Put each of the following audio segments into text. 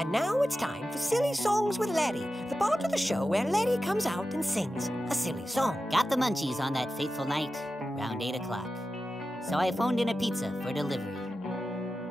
And now it's time for Silly Songs with Larry, the part of the show where Larry comes out and sings a silly song. Got the munchies on that fateful night, around 8 o'clock. So I phoned in a pizza for delivery.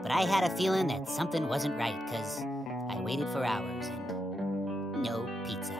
But I had a feeling that something wasn't right, because I waited for hours and no pizza.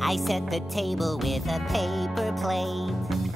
I set the table with a paper plate.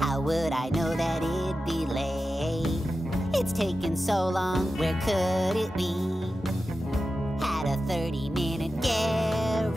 How would I know that it'd be late? It's taken so long, where could it be? Had a 30 minute guarantee.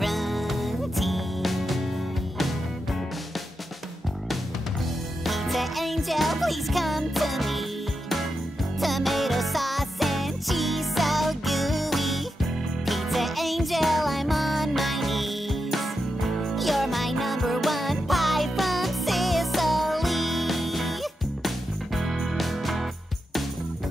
Pizza Angel, please come to me.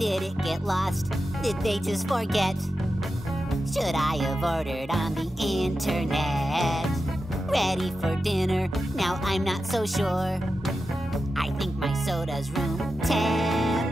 Did it get lost? Did they just forget? Should I have ordered on the internet? Ready for dinner? Now I'm not so sure. I think my soda's room temperature.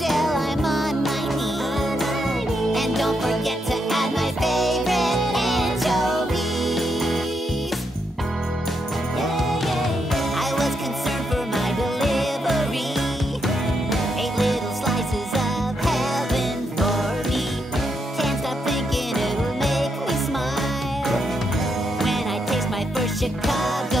Chicago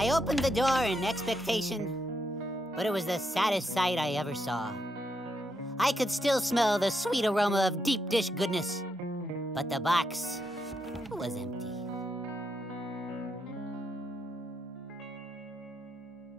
I opened the door in expectation, but it was the saddest sight I ever saw. I could still smell the sweet aroma of deep dish goodness, but the box was empty.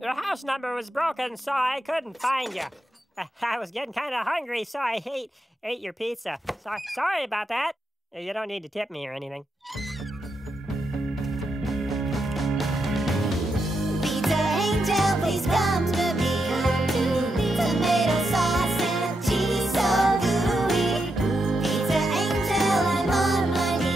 Your house number was broken, so I couldn't find you. I was getting kind of hungry, so I ate, ate your pizza. So, sorry about that. You don't need to tip me or anything.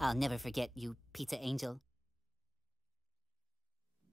I'll never forget you, Pizza Angel.